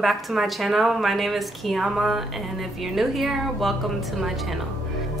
welcome back to my channel. My name is Chiamaa and if you're new here, welcome to my channel.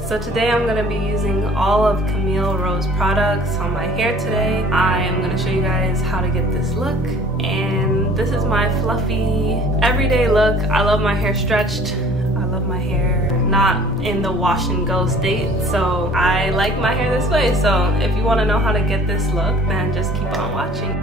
So today I'm going to be using all of Camille Rose products on my hair today. I am going to show you guys how to get this look and this is my fluffy everyday look. I love my hair stretched. I love my hair not in the wash and go state so I like my hair this way so if you want to know how to get this look then just keep on watching.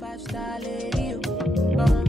Five star lady. Uh,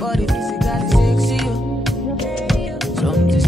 body physically sexy. Something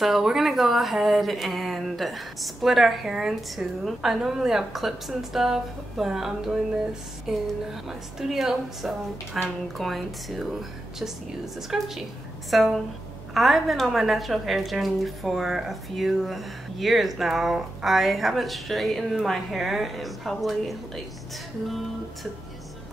so we're gonna go ahead and split our hair in two. I normally have clips and stuff, but I'm doing this in my studio, so I'm going to just use a scrunchie. So I've been on my natural hair journey for a few years now. I haven't straightened my hair in probably like two to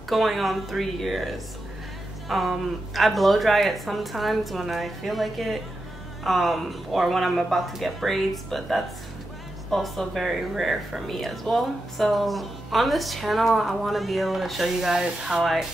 going on three years. Um, I blow dry it sometimes when I feel like it um, or when I'm about to get braids, but that's also very rare for me as well. So on this channel, I want to be able to show you guys how I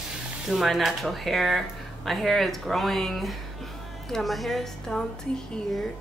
do my natural hair. My hair is growing. Yeah, my hair is down to here.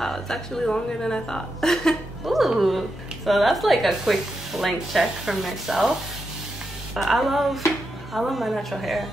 It's actually longer than I thought. Ooh, so that's like a quick length check for myself. But I love, I love my natural hair.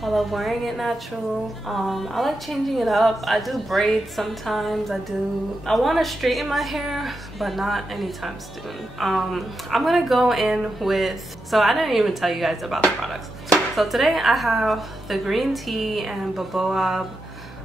I love wearing it natural. Um, I like changing it up. I do braids sometimes. I do. I want to straighten my hair, but not anytime soon. Um, I'm gonna go in with. So I didn't even tell you guys about the products. So today I have the green tea and baobab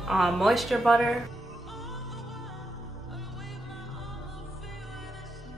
uh, moisture butter.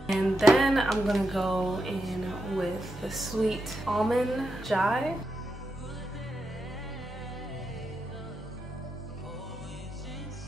And then I'm gonna go in with the sweet almond jai.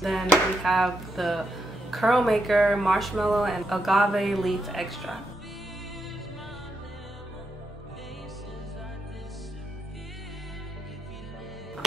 Then we have the Curl Maker Marshmallow and Agave Leaf Extract.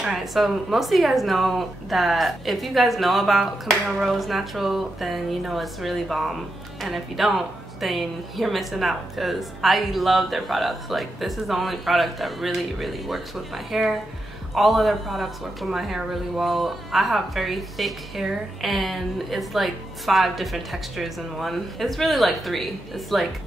Alright, so most of you guys know that if you guys know about Camille Rose Natural, then you know it's really bomb. And if you don't, then you're missing out because I love their products. Like this is the only product that really, really works with my hair all other products work with my hair really well. I have very thick hair and it's like five different textures in one. It's really like three. It's like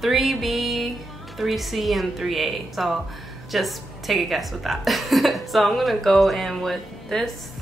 3B, 3C, and 3A. So just take a guess with that. so I'm gonna go in with this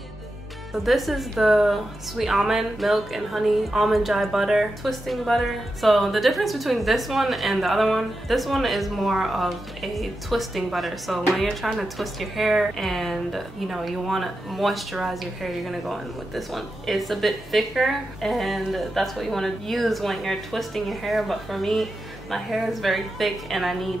so this is the sweet almond milk and honey almond jai butter twisting butter. So the difference between this one and the other one, this one is more of a twisting butter. So when you're trying to twist your hair and you know you want to moisturize your hair, you're gonna go in with this one. It's a bit thicker and that's what you want to use when you're twisting your hair. But for me, my hair is very thick and I need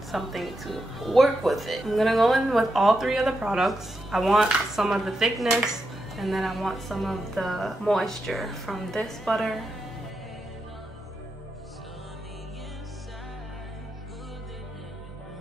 something to work with it. I'm gonna go in with all three of the products. I want some of the thickness and then I want some of the moisture from this butter.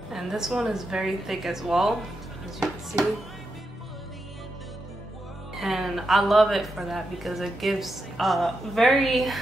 And this one is very thick as well, as you can see. And I love it for that because it gives a very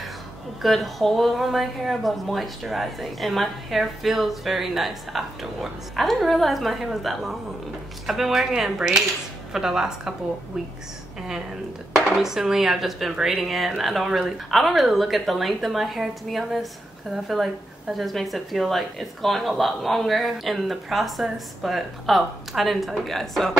good hold on my hair but moisturizing and my hair feels very nice afterwards. I didn't realize my hair was that long. I've been wearing it in braids for the last couple weeks. And recently I've just been braiding it and I don't really I don't really look at the length of my hair to be honest because I feel like that just makes it feel like it's going a lot longer in the process. But oh I didn't tell you guys. So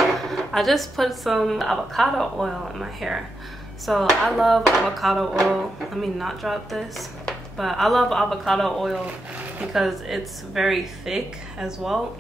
I just put some avocado oil in my hair. So I love avocado oil. Let me not drop this. But I love avocado oil because it's very thick as well.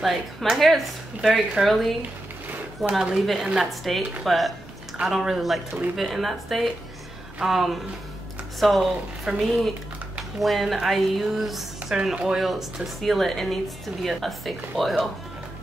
Like my hair is very curly when I leave it in that state, but I don't really like to leave it in that state. Um, so for me, when I use certain oils to seal it, it needs to be a, a thick oil.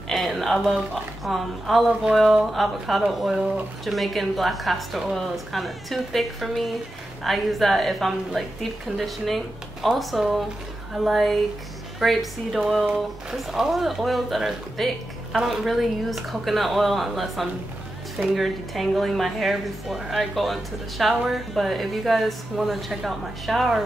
And I love um, olive oil, avocado oil, Jamaican black castor oil is kind of too thick for me. I use that if I'm like deep conditioning. Also, I like grapeseed oil, just all the oils that are thick. I don't really use coconut oil unless I'm finger detangling my hair before I go into the shower. But if you guys want to check out my shower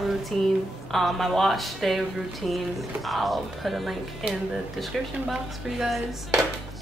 routine, um, my wash day routine, I'll put a link in the description box for you guys.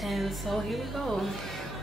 And so here we go.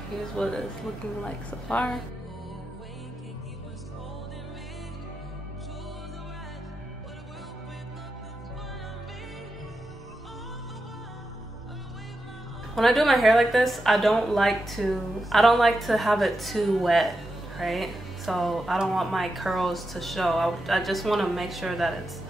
Here's what it's looking like so far. When I do my hair like this, I don't like to, I don't like to have it too wet, right? So I don't want my curls to show. I, I just want to make sure that it's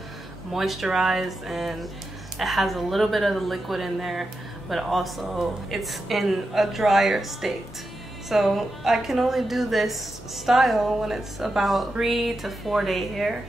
moisturized and it has a little bit of the liquid in there, but also it's in a drier state. So I can only do this style when it's about three to four day hair.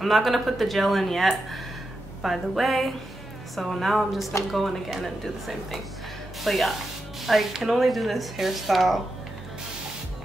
I'm not gonna put the gel in yet, by the way. So now I'm just gonna go in again and do the same thing. But yeah, I can only do this hairstyle,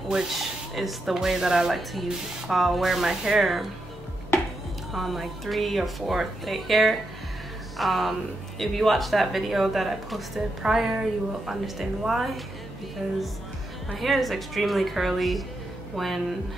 which is the way that I like to use uh, wear my hair on like three or four day hair. Um, if you watch that video that I posted prior, you will understand why. Because my hair is extremely curly when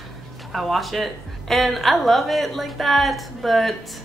I wash it. And I love it like that, but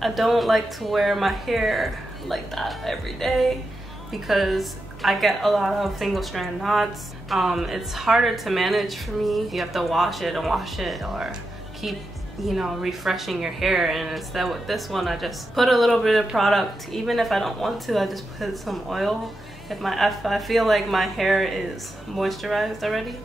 I don't like to wear my hair like that every day because I get a lot of single strand knots. Um, it's harder to manage for me. You have to wash it and wash it or keep you know refreshing your hair and instead with this one I just put a little bit of product even if I don't want to I just put some oil if my if I feel like my hair is moisturized already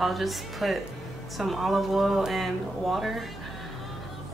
I'll just put some olive oil and water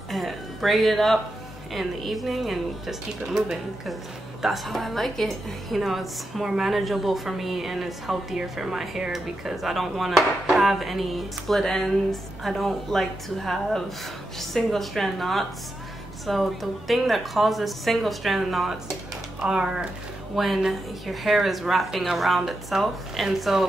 and braid it up in the evening and just keep it moving because that's how I like it. You know, it's more manageable for me and it's healthier for my hair because I don't want to have any split ends. I don't like to have single strand knots. So the thing that causes single strand knots are when your hair is wrapping around itself. And so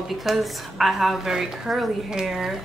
because I have very curly hair,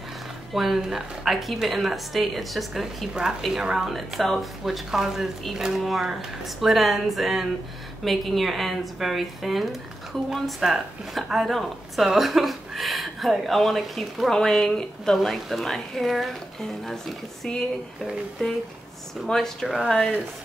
when I keep it in that state, it's just gonna keep wrapping around itself, which causes even more split ends and making your ends very thin. Who wants that? I don't. So like, I wanna keep growing the length of my hair. And as you can see, very thick, it's moisturized,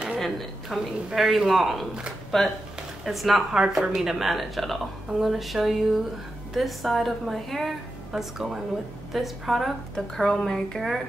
and coming very long. But it's not hard for me to manage at all. I'm gonna show you this side of my hair let's go in with this product the curl maker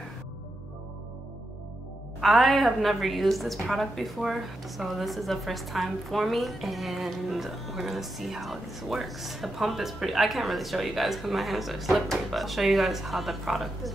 I have never used this product before, so this is the first time for me, and we're gonna see how this works. The pump is pretty, I can't really show you guys because my hands are slippery, but I'll show you guys how the product is.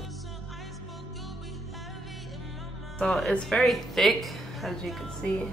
So it's very thick, as you can see.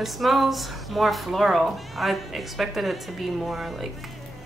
It smells more floral. I expected it to be more like,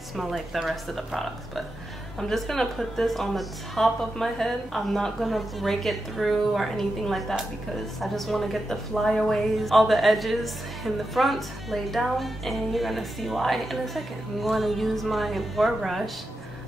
smell like the rest of the products, but I'm just gonna put this on the top of my head. I'm not gonna rake it through or anything like that because I just wanna get the flyaways, all the edges in the front laid down and you're gonna see why in a second. I'm to use my boar brush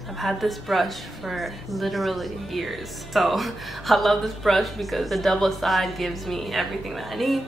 I've had this brush for literally years. So I love this brush because the double side gives me everything that I need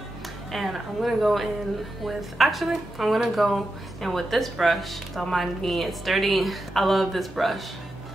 and I'm gonna go in with actually I'm gonna go in with this brush. Don't mind me it's dirty. I love this brush.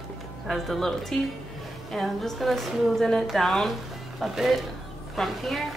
It has the little teeth. And I'm just gonna smoothen it down a bit from here.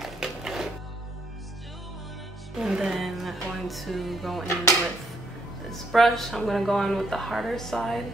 And then I'm going to go in with this brush. I'm gonna go in with the harder side.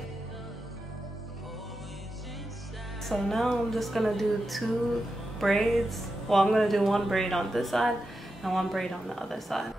So now I'm just gonna do two braids. Well I'm gonna do one braid on this side and one braid on the other side.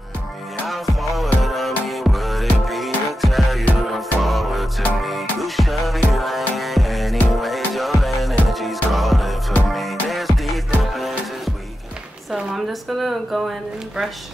So I'm just gonna go in and brush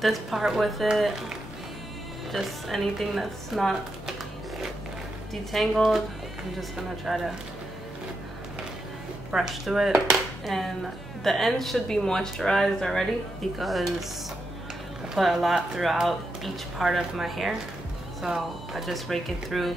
this part with it. Just anything that's not detangled. I'm just gonna try to brush through it and the ends should be moisturized already because I put a lot throughout each part of my hair. So I just rake it through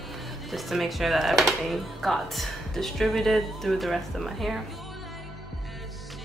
just to make sure that everything got distributed through the rest of my hair.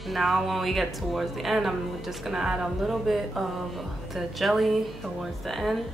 Now when we get towards the end I'm just gonna add a little bit of the jelly towards the end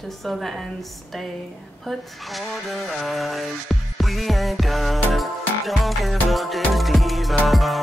just so the ends stay put. Hold the we ain't done. Don't give up this diva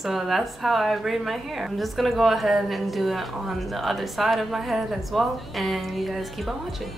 so that's how I braid my hair. I'm just gonna go ahead and do it on the other side of my head as well and you guys keep on watching.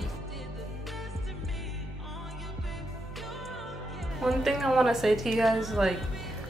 One thing I want to say to you guys like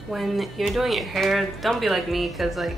when you're doing your hair don't be like me because like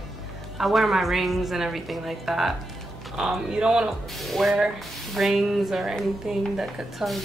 I wear my rings and everything like that. Um, you don't want to wear rings or anything that could tug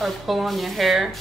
or pull on your hair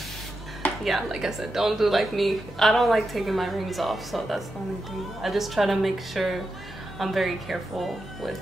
yeah like i said don't do like me. I don't like taking my rings off so that's the only thing. I just try to make sure i'm very careful with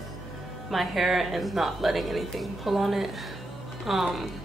my hair and not letting anything pull on it. Um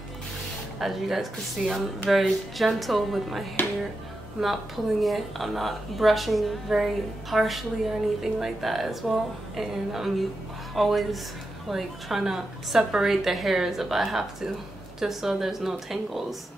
as you guys can see i'm very gentle with my hair. I'm not pulling it. I'm not brushing very harshly or anything like that as well. And i'm always like trying to separate the hairs if i have to just so there's no tangles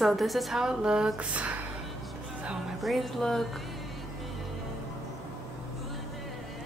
so this is how it looks. This is how my braids look.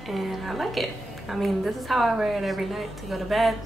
And I like it. I mean this is how I wear it every night to go to bed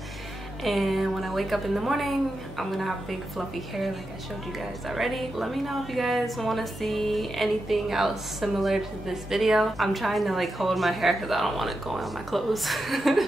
and when I wake up in the morning I'm gonna have big fluffy hair like I showed you guys already. Let me know if you guys want to see anything else similar to this video. I'm trying to like hold my hair because I don't want it going on my clothes.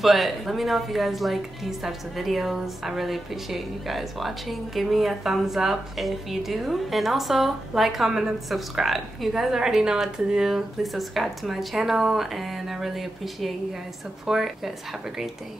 But let me know if you guys like these types of videos. I really appreciate you guys watching. Give me a thumbs up if you do. And also like comment and subscribe. You guys already know what to do. Please subscribe to my channel and I really appreciate you guys support. You guys have a great day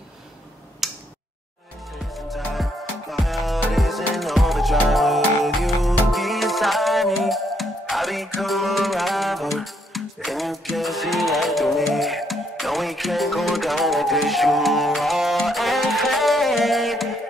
can't go down like this. You are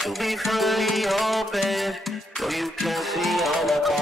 to be fully open. No, you can't see all the.